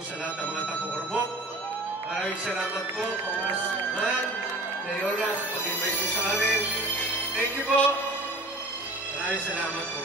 sa lahat ng mga taga-ormo. Maraming salamat po, Congressman Leola, sa pag-invite po sa amin. Thank you po. Maraming salamat po.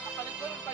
Kapalit-palit pa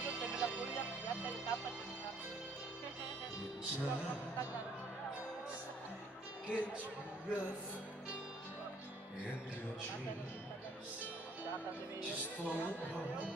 dreams just fall apart.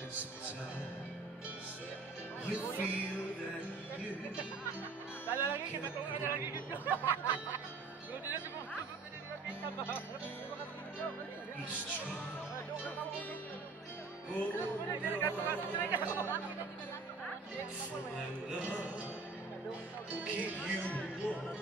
And sometimes you feel that you Kala lagi, kinatungan na lagi dito. Buti na sumusunod na nila kita ba? be strong. Oh, Buti na nagkatuwa sa talaga. for my love keep you warm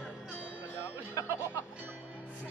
the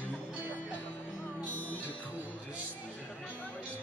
coldest night,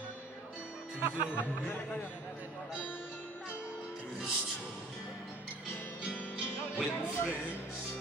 through the rain, storm. When friends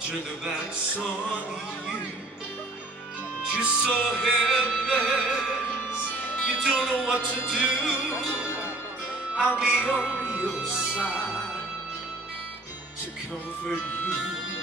turn their backs on you, you're so helpless, you don't know what to do. I'll be on your side to comfort you.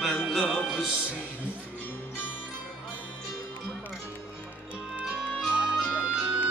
My love will see you through.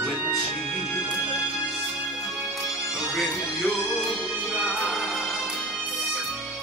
When tears are in your eyes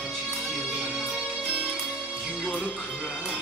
and you feel like you wanna cry,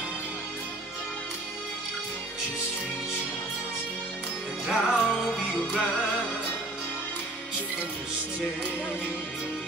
just reach out and I'll be around to understand.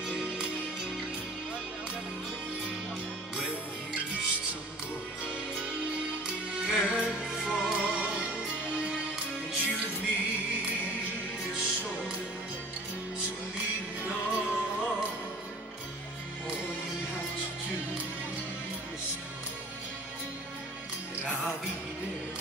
And I'll be there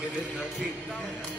with a helping hand.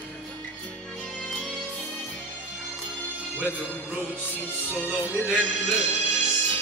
When the road seems so long and endless,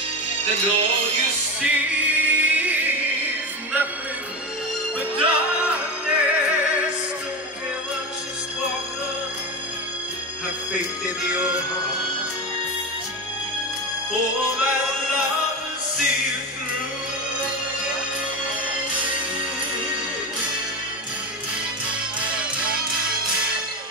and all you see is nothing but darkness. Don't give up, just walk on. Have faith in your heart. Oh, my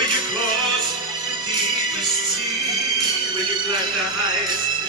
when you cross the deepest sea, when you climb the highest.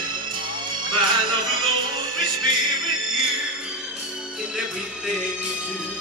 My love will always be with you in everything you do,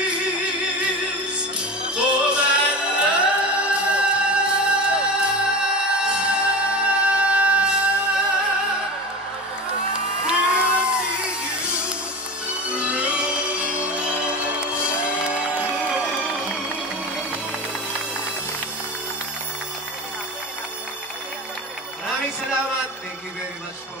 Maraming salamat. Thank you very much po.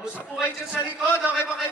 Kumusta po kayo dyan sa likod? Okay ba kayo?